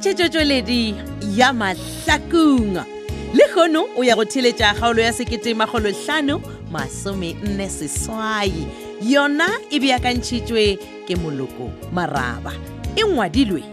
tšwetšetšoledi ya mahlakung le kgono o ya go theletša kgaolo ya sekete magolohlano masome nne seswai yona e beakantšhitšwe ke moloko maraba e ngwadilwe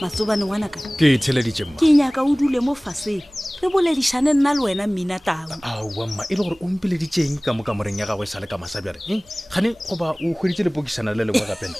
matsobane ngwanaka ke theleditše mma ke nyaka o dule mo faseng re boledišane nna le wena mmina taba aowa mma e le gore o mpeleditseng ka mo kamoreng ya gagwe e sa le ka masabjare eh, gane goba o hweditše lepokisana le lengwe gapena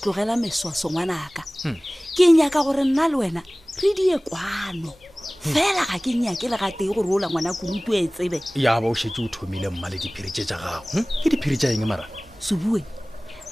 tlogela meswaso ngwanaka hmm. ke nyaka gore nna le wena re die kwano hmm. fela ga ke nyake le gatee gore ola ngwana kurutu e tsebe ya ba o šetse o thomile mma le diphiri tše tša gago hmm? ke diphiri tša eng mara sobue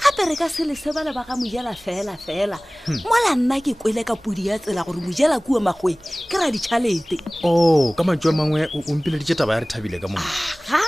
gape re ka se lese bale ba ga mojela fela fela hmm. mola nna ke kwele ka podi ya tsela gore mojela kua magoe ke ra ditšhalete o oh, ka mantso a mangwe o mpileditše taba ya re thabile ka mona ga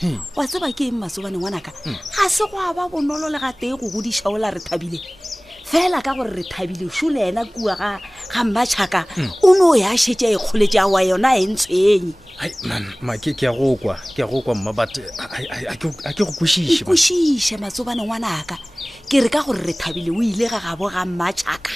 hmm. wa tseba ke eng masobane ngwanaka hmm. ga se go a ba bonolo le ga tee go godišaola re thabile fela ka gore re thabile šo le ena kua ga mmatšhaka o ne o ya šetse e kgoletse a wa yona e ntshwenye ai man make ke ya go kwa ke ya go kwa mma but a ke go kwešiše kwešiše matsobane ngwanaka ke re ka gore re thabile o ile ga gabo ga mmatšaka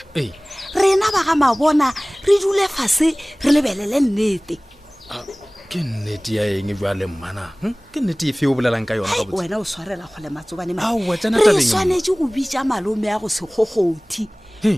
rena ba ga mabona re dule fase re lebelele nnete ah, ke nnete ya eng jale mmana hm? ke nnete e fe o bolelang ka yona wena o swarela kgole matsobane re tshwanetse go bitsa malome ya go sekgokgothi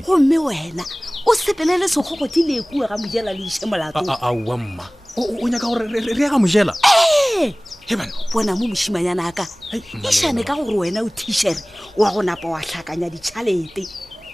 gomme wena o sepelele sekgogo ke lekua ga mojela le iše molato aowa mma o o- o nyaka gore re- re re ye ga mojela ee hebane bona mo mošimanyana aka Hei, mma e šane ka gore wena o tišere wa go napa wa tlhakanya ditšhalete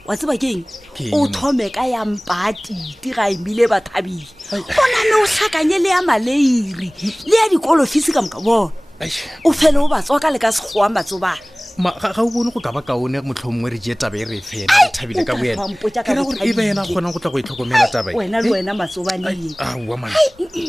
wa tseba keng Ke eng, o mma? thome ka ya mpatiti ga emile bathabile Hai. o nane o tlhakanye le ya maleiri le ya dikolofisi ka moka bona Eish. o fele o ba tswaka le ka sekgowa matsobana ma ga ga o bone go ka ba kaone motlho mongwe re jee taba e re fena re thabile ka boena Mpotša ka ke ra gore e be yena a bothabile. kgonang go tla go e tlhokomela taba e. wena le Eh, wena matsobane ye aowa man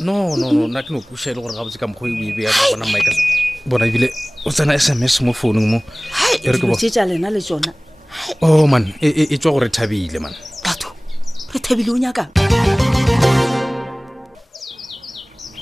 no no no nna ke no kuša e le gore gabotse ka mokgwa e o e beya ka bona mmae ka bona ebile o tsena sms mo founung mo e re ke dilo bo tše tša lena le tsona o man e e- e tswa gore thabile man batho re thabile o nyakang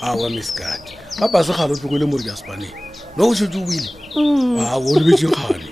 awa miskat ga pase gale o tlogele mo re ka sepaneng no o shetse o boile mm. a o lebetse kgale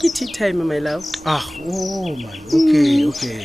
ke tea time my love ah oh my okay mm. okay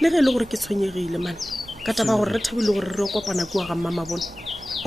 le ge e le gore ke tshwenyegile mane ka taba gore re thabile gore re kopana kua ga mmamabona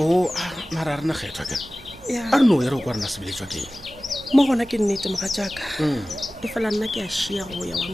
o oh, ah, mara re na kgethwa ke a re no ya re o kwa rena sebeletswa keng mo gona ke nnete moga jaaka hmm. e fela nna ke a shia go ya wa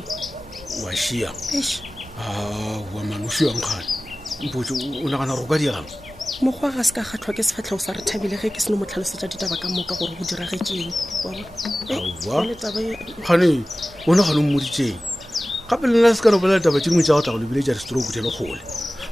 wa shia ah, wa mane o shiwang gane mpotse o nagana gore o ka dirang mokgwa ga se ka kgatlhwa ke sefatlhego sa re thabile ge ke seno mo tlhalosetsa ditaba ka moka gore go diragetseng gane o nagane o mmoditseng gape le nna se ka no bolela taba tse dingwe tsa go tla go lebile ja di-stroke tse lekgole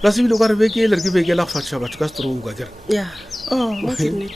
la sebile o ka re beke e le re ke beke la go fatlhisa batho ka stroke a kere ya oh,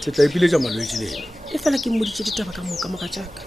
ke tla ipiletsa malwetse le ena e fela ke mmoditse ditaba ka moka moga jaaka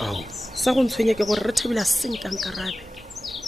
ao sa go ntshwenya ke gore re thabile a senkang karabe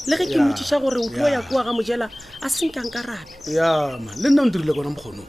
le ge ke Ya, mmotsiša gore o tlo ya. ya koa ga mojela a senkang karabe ya ma le nna o ntirile kona mokgonong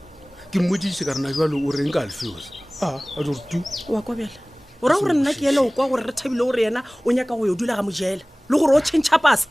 ke mmodise ka rena jalo o reng ka alfeos a a di gore tu wa kwa bjala o ra gore nna ke ele o kwa gore re thabile gore yena o nyaka go yo dula ga mojela le gore o tšhentšha pasa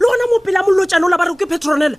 le gona mo pela molotšane o la ba re ke petronela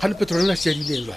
gane petronela seadileng jwa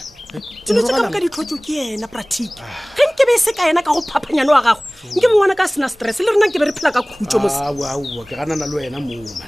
dilo tse kamoka ditlhotso ke ena pratic ah. ge nke be e se ka ena ka go phaphanyane wa gago nke mongwana ka sena stress le rena nke be re phela ka khutso mosaoa ke ganana le wena moma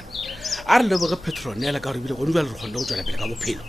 a re leboge petronela ka gore ebile gone jale re kgonne go tswela pele ka bophelo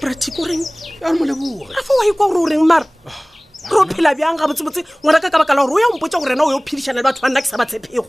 pratic o reng a re mo leboge a fa wa ikwa gore o reng mara ah ro phela bjang ga botsebotse ngwana ka ka baka la gore o ya mpotsa gore wena o yo phedišana le batho ba nna ke sa ba tshephego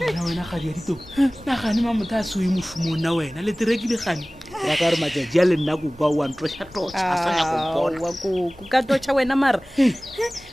wena wena gadi ya ditong nagane ma motho a se o ye mošomong na wena le terekile gane ya ka gore matšatši a le nna kokoa wa ntoša toša a sa nyako mpona Aowa, koko ka tocha wena mara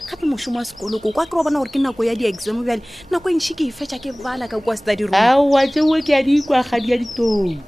gape mošomo wa sekolo koko a kry bona gore ke nako ya di-exam bjale nako e ntšhi ke e fetša ke bala ka kwa study room aowa tšeo ke ya dikwa gadi ya ditong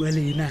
wa lena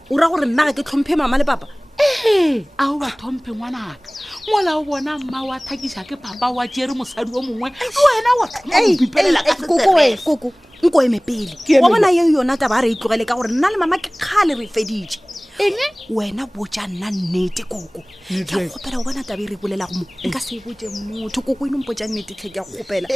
o ra gore nna ga ke tlhomphe mama le papa ee a o ba tlhomphe ngwanaka mola o bona mma wa thakiša ke papa wa jere mosadi o mongwe wena wa thomaipeelelakoko nko eme pele wa bona yeo yona taba a re e tlogele ka gore nna le mama ke kgale re feditše ene wena botša nna nnete koko ke a kgopela go bona tabe e re bolelago mo nka se botse motho koko e nompotsa nnete tlhe ke a kgopela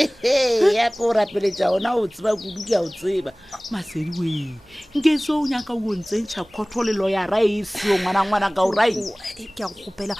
ya ko o rapeletša ona o tseba kudu ke a o tseba masedi we nke se o nyaka o ntsentšha khotho le loyara e seo ngwana ngwana ka orai eh, ke a go gopela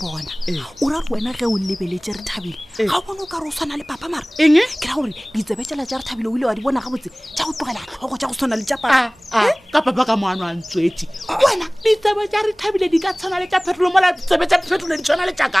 bona eh. o ra wena ge o lebeletse re thabile eh. ga o bone o ka re o tshwana le papa mara eng ke ra gore ditsebe tsela tsa re thabile o ile wa di bona gabotse tša go tlogela tlhogo tša go tshwana le tša papa ah, ah, ka papa ka moano a ntswetse wena ditsebe tsa re thabile di ka tshwana le tša phetolo mola ditsebe tsa phetolo di tshwana le tšaka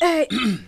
Eh,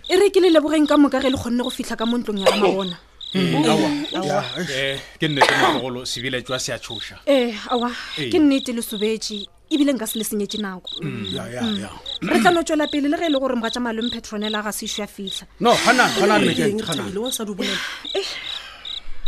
e re ke le lebogeng ka moka ge le kgonne go fitlha ka mo ntlong ya ramabona Eh, ke nnete mogolo sebile jwa se a tshoša ee awa Ee. ke nnete le sobetše ebile nka se le senyetse nako Mm. Ya, ya, ya. re tla no tšwela pele le ge e le gore mogatša malome petronela ga sešo ya fitlha no ganan ganan mekeng ganan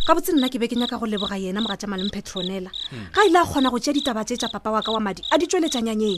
gabotse nna ke be ke nyaka go leboga yena mogatša malome petronela ga ile a kgona go tšea ditaba tše tša papa wa ka wa madi a di tšweletša nyanyeng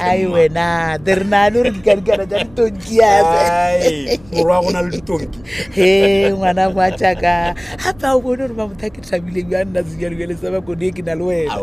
ai wena the re nane gore dikadikana tsa ditonki yaseorwa gona le ditonki he ngwana go a tšaka gape a o bone gore mamotha ke thabile bja nna sejalo bjale sa bakone ke na le wena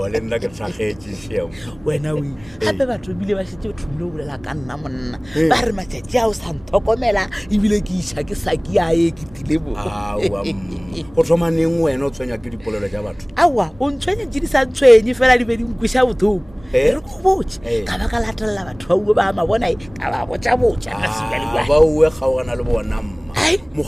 wena gape batho ebile ba šetse batho bile o bolela ka nna monna ba re matšatši a o sa ntlhokomela ebile ke iša ke sa ke a e ke tile bo mm. go thomaneng wena o tshwenywa ke dipolelo tša batho aowa o ntshwenye tse di sa ntshwenye fela di be di nkweša bothoko eh? e re ko botse eh. ka ba ka latelela batho ba uwe ba ma bonae ka ba botsa botsa ah, ba uwe kgaogana le bona mma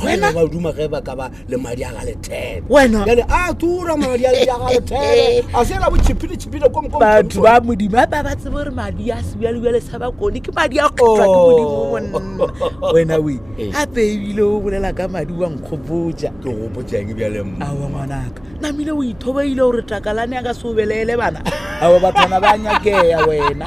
wena ba duma ge ba ka ba le madi a ga lethebe wena yane a tura madi a ga lethebe a se la bochipile chipile ko mo batho ba modimo ba ba tsebe gore madi a se bjale bjale sa ba kone ke madi a go tla ke modimo oh. monna wena we eh. a pebile o bolela ka madi wa nkgopoja ke go botseng bjale mo a wa ngwanaka namile o ithobeile gore takalane ya ka se o belele bana a wa batho na ba nyakeya wena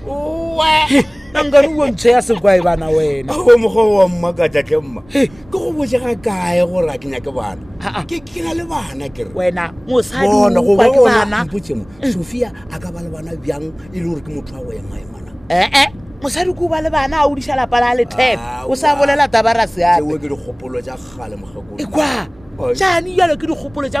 owe nka re o ntshe ya sekwae bana wena o mogo wa mma ka tlatle mma ke go botse ga kae gore a ke nyake bana Ha-ha. ke ke na le bana ke re wena mosadi bona o go utlwa ba ke gona bana mpotsemo sofia a ka ba le bana bjang e le gore ke motho wa go emaemana ee mosadi ko ba le bana a odiša lapa la letlep Ah, o sa wa. bolela tabara seape tseo ke dikgopolo tsa gale mogekolo ekwa Oi. jaane jalo ke dikgopolo tsa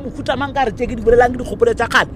mohutamang ka re tse ke di bolelang ke dikgopolo tsa kgale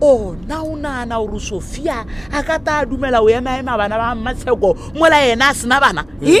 ona o nagana gore sofia a ka ta dumela o emaema bana ba mmatsheko mola ena a sena bana e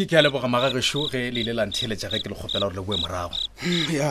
ke ke a leboga magagešo ge le ile lantheletša ge ke le kgopela gore le boe morago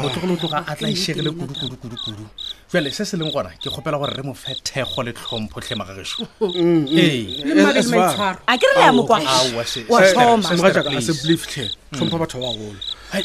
motlogolo o tloga a tlaišegile kudu-kudu-kudu-kudu jale se se leng gona ke kgopela gore re mo fe thekgo le tlhomphotlhe magagešo a ke re le ya mokwa wa thoma tlhompha batho ba bagolo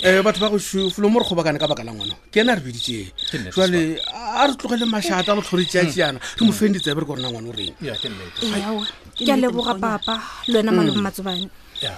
um batho ba go šufolo mo re kgobakane ka baka la ngwana ke ena re biditseng Ke nnete, jale a re tlogele mašata a go tlhore tšeatšeana re mo feng ditsebe re korena ngwana o reng ya ke nnete Eyawa, ke ke a nnete leboga mokgonyana. papa le wena malome matsobane ya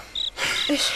Eish,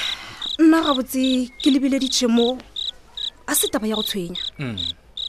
nna gabotse ke lebile ditšhemo a se taba ya go tshwenya Mm.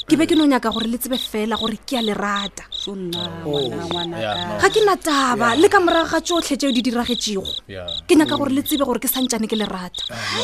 ke be ke no nyaka gore le tsebe fela gore ke a le rata So nna, Oh, ngwana, ngwana yeah, ka. no. ga ke na taba le ka morago ga tsotlhe tseo di diragetšego ya ke nyaka gore le tsebe gore ke santšane ke le rata Ah, no.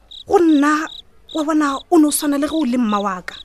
go nna wa bona o ne o swana le ge o le mma waka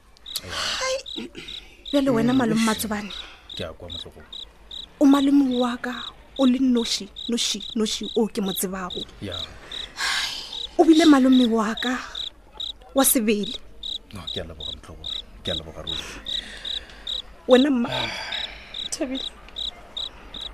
bjale wena mm, malome matsobane o malome waka o le noši noši noši o ke mo tsebago o bile malome waka wa sebele wena mma ah. thabile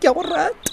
ke a go rata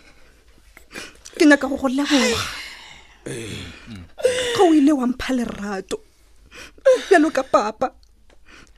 ke nyaka go go leboga ga o ile wampha lerato bjalo ka papa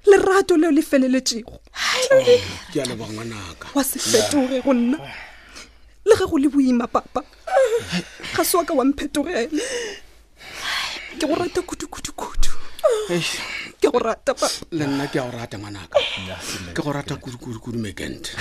lerato leo le feleletšego ke a leboga ngwanaka wa se fetoge go nna le ge go le boima papa ga se wa ka wa mphetogela ke go rata kudu-kudu-kudu ke go rata papa le nna ke a go rata ngwanaka ke go rata kudu-kudu-kudu mekente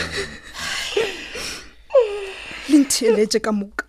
le ntheeletse ka moka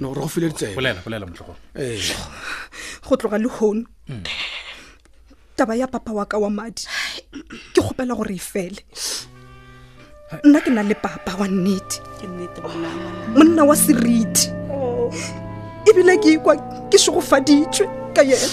no gore go file ditsebe bolela bolela motlhogo ee go tloga le hono taba ya papa wa ka wa madi ke kgopela gore e fele nna ke na le papa wa nnete monna wa seriti oh. ebile ke ikwa ke segofaditswe ka yena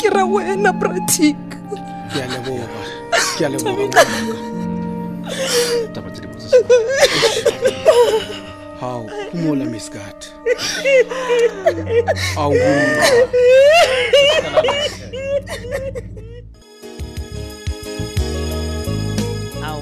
ke ra wena pratic ke a leboga ke a leboga taba tse di botsisa hao kumola miskat ao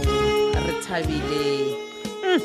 re thabile Mm.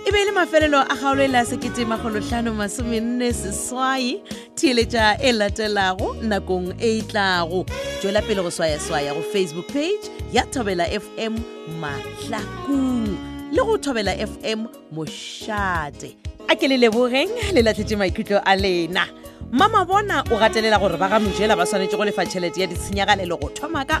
e be e le mafelelo a kgaolo e le a sekete magolotlhano masomenne seswai theeletša e latelago nakong e e tlago tšwela pele go swayaswaya go facebook page ya thobela fm mahlakong le go thobela fm mošate a ke le lebogeng le latlhetse maikhutlo a lena mama bona o gatelela gore ba ga mojela ba swanetše go lefa tšhelete ya ditshenyagalelo go thoma ka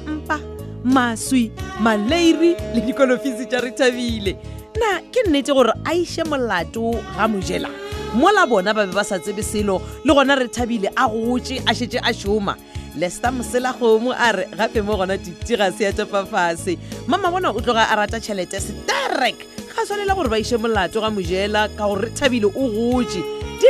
mpa maswi maleiri le dikolofisi tša re thabile na ke nnete gore a iše molato ga mojela mola bona ba be ba sa tsebe selo le gona re thabile a gotše a šetse a šoma lesta mosela kgomo a re gape mo gona titi ga se ya tšapafase mama bona o tloga a rata tšhelete sterek ga swanela gore ba iše molato ga mojela ka gore thabile o gotse di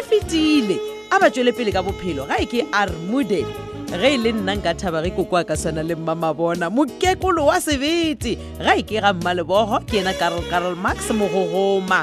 fetile a ba tšwele pele ka bophelo ga e ke armude ge e le nna nka thaba ge koko a ka swana le mmama bona mokekolo wa sebete ga e ke ga mmalebogo ke ena karl karl max mogogoma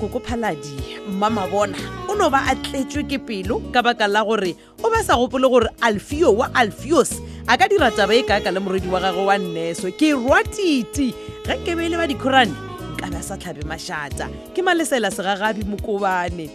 koko phaladi mmama bona o no ba a tletšwe ke pelo ka baka la gore o ba sa gopole gore alfio wa alfios a ka dira taba e kaka le morwedi wa gagwe wa nneso ke rwa titi ge ke beele ba dikhorane nka ba sa tlhabe mašata ke malesela segagabi mokobane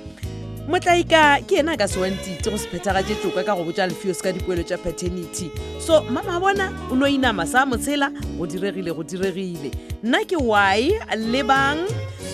motlaika ke ena a ka sewang tite go se phethagatše toka ka go botsa alfios ka dipoelo tša paternity so mama bona o no inama sa motshela go diregile go diregile nna ke y lebang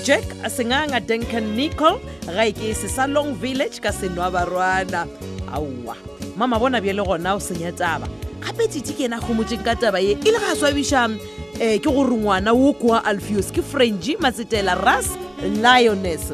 jack senganga duncan nicol ga e ke e se sa long village ka senwa barwana aowa mama bona bje le gona o senya taba gape titi ke ena kgomotseng ka taba ye e le ga swabiša um ke gore ngwana wo kwa alfios ke frenji matsetela ras lioness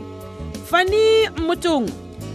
fane motong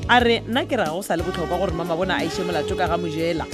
a re nna ke ra go sa le botlhokwa gore mama bona a iše molato ka ga mojela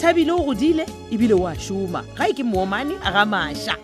thabile o godile ebile o a šoma ga e ke moomane a ga maša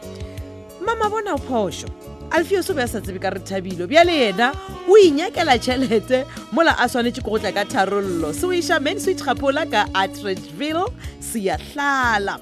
mama bona phošo alfios o be a sa tsebe ka re thabilo bjale yena o inyakela tšhelete mola a swanetše ke go tla ka tharollo se o iša main switch gapola ka atredgeville se ya hlala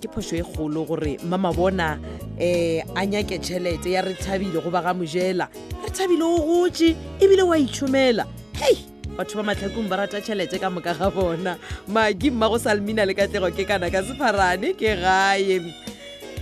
ke phošo e kgolo gore mama bona um eh, a nyake tšhelete ya re thabile go ba ga mojela re thabile o gotše ebile wa itšhomela hei batho ba matlhakong ba rata tšhelete ka moka ga bona maki mmago salmina le katlego ke kana ka sepharane ke gae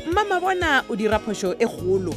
mmama bona o dira phošo e kgolo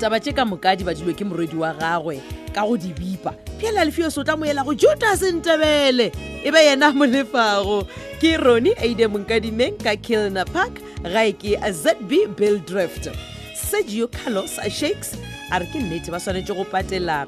taba tše ka moka di badilwe ke morwedi wa gagwe ka go di bipa phela lefio se o tla moelago juta sentebele e be yena molefago ke roni aide monkadimeng ka kilna park gae ke zb bill drift sergio carlos shakes a re ke nnete ba swanetše go patela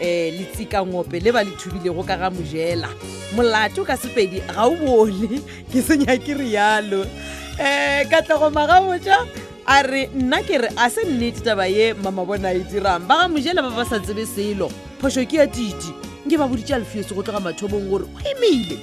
um letsikangope le ba le thubilego ka ga mojela molato ka sepedi ga o bone ke senyake rialo um katlego magabotsa a re nna ke re a se nnete taba ye mama bona e dirang ba ga mojela ba ba sa tsebe selo phoso ke ya titi nke ba boditša lefeso go tloga mathomong gore o emile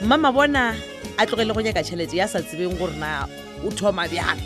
mmama bona a tlogele go nyaka tšhelete ya sa tsebeng gore na o thoma bjang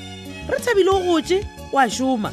re thabile o gotse wa šoma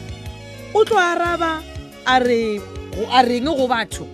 o tlo araba a re go a reng go batho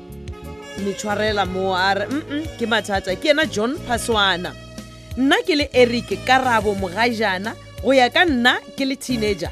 metshwarela mo a re mm ke mathata ke ena john phaswana nna ke le eric karabo mogajana go ya ka nna ke le teenager